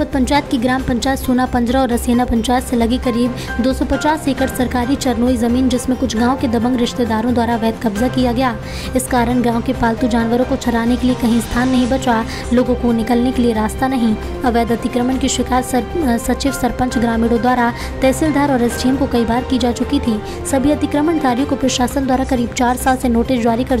जनपद पंचायत की ग्राम पंचायत सोना पंजरा और रसेना पंचायत से लगी करीब 250 एकड़ सरकारी चरनोई ज़मीन जिसमें कुछ गाँव के दबंग रिश्तेदारों द्वारा अवैध कब्जा किया गया। इस कारण गाँव के पालतू जानवरों को चराने के लिए कहीं स्थान नहीं बचा लोगों को निकलने के लिए रास्ता नहीं। अवैध अतिक्रमण की शिकायत सर, सचिव सरपंच ग्रामीणों द्वारा तहसीलदार और एसडीएम को कई बार की जा चुकी थी। सभी अतिक्रमणकारियों को प्रशासन द्वारा करीब चार साल से नोटिस जारी कर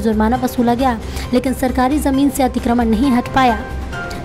जुर्माना वसूला गया लेकिन सरकारी ज़मीन से अतिक्रमण नहीं हट पाया।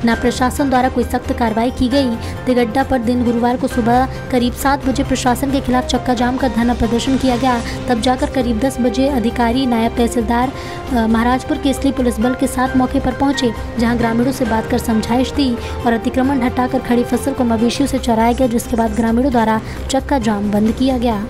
न प्रशासन द्वारा कोई सख्त कार्रवाई की गई। तिगड्डा पर दिन गुरुवार को सुबह करीब सात बजे प्रशासन के खिलाफ चक्का जाम कर धरना प्रदर्शन किया गया। तब जाकर करीब दस बजे अधिकारी नायब तहसीलदार महाराजपुर केसली पुलिस बल के साथ मौके पर पहुँचे जहाँ ग्रामीणों से बात कर समझाइश दी और अतिक्रमण हटाकर खड़ी फ़सल को मवेशियों से चराया गया जिसके बाद ग्रामीणों द्वारा चक्का जाम बंद किया गया।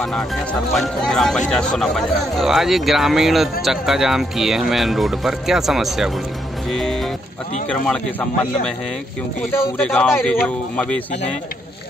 है सरपंच ग्राम पंचायत सोना पंजरा तो आज ये ग्रामीण चक्का जाम किए हैं मेन रोड पर। क्या समस्या बोली ये अतिक्रमण के संबंध में है, क्योंकि पूरे गाँव के जो मवेशी हैं,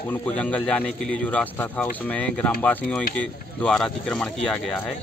उनको जंगल जाने के लिए जो रास्ता था, उसमें ग्रामवासियों के द्वारा अतिक्रमण किया गया है।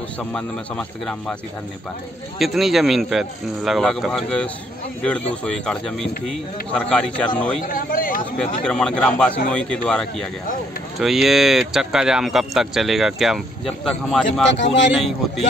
उस संबंध में समस्त ग्रामवासी धरने पर हैं कितनी ज़मीन पे लगभग लगभग डेढ़ दो सौ एकड़ ज़मीन थी सरकारी चरनोई उस पर अतिक्रमण ग्रामवासियों के द्वारा किया गया। तो ये चक्का जाम कब तक चलेगा? क्या जब तक हमारी मांग पूरी नहीं होती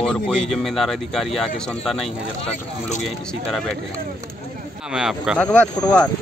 और कोई जिम्मेदार अधिकारी आके सुनता नहीं है जब तक हम लोग यहीं इसी तरह बैठे रहेंगे। नाम है आपका? भगवत कुटवार।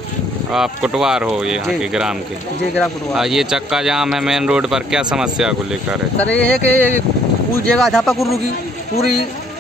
आप कुटवार हो यहाँ के ग्राम के? जी ग्राम कुटवार। ये चक्का जाम है मेन रोड पर क्या समस्या को लेकर है? सर ये है कि पूरी जगह झापाकुर्रू की पूरी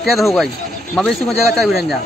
कैद हो गई। मवेशी को जगह चाहिए रंजा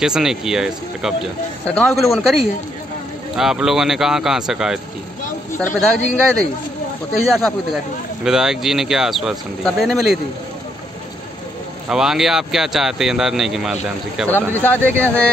किसने किया इस कब्जा? सर गाँव के लोगों ने करी है। आप लोगों ने कहाँ कहाँ शिकायत की? सर विधायक जी गए थे। वो तेईस हज़ार साफ़ गए थे। विधायक जी ने क्या आश्वासन दिया? सब लेने में ली थी। अब आगे आप क्या चाहते हैं धरने के माध्यम से? क्या हम चाहते हैं कि जैसे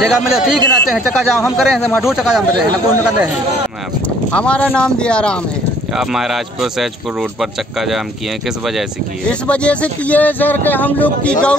जगह मिले ठीक है ना चक्का जाम। हम करें हम चक्का जाम करें ना रहे हैं। हमारा नाम दियाराम है। आप महाराजपुर सहजपुर रोड पर चक्का जाम किए हैं किस वजह से किए इस वजह से किए हैं सर के हम लोग की गौ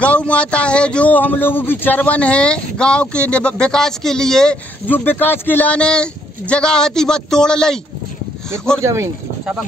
गौ माता है जो हम लोगों की चरवन है गाँव के विकास के लिए जो विकास के लाने जगह आती बस तोड़ लई कितनी ज़मीन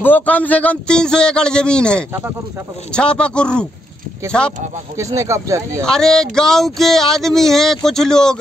वो कम से कम 300 एकड़ ज़मीन है। छापा करूँ छापा कुर्रू किसने कब्जा किया? अरे गाँव के आदमी हैं कुछ लोग।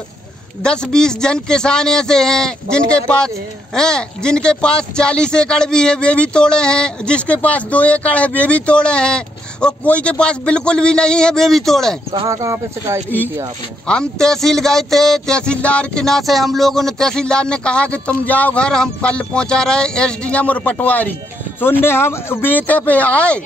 दस बीस जन किसान ऐसे हैं जिनके पास हैं। जिनके पास चालीस एकड़ भी है वे भी तोड़े हैं जिसके पास दो एकड़ है वे भी तोड़े हैं और कोई के पास बिल्कुल भी नहीं है वे भी तोड़े। हैं। कहाँ कहाँ पे शिकायत की थी आपने? हम तहसील गए थे तहसीलदार के ना से हम लोगों ने तहसीलदार ने कहा कि तुम जाओ घर हम कल पहुँचा रहे एसडीएम और पटवारी। सुनने हम बेते पे आए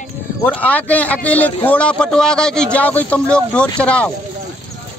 और आके अकेले खोड़ा पटवा गए कि जाओ कोई तुम लोग ढोर चराओ।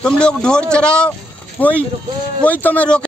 तुम लोग ढोर चराओ कोई कोई तुम्हें रोके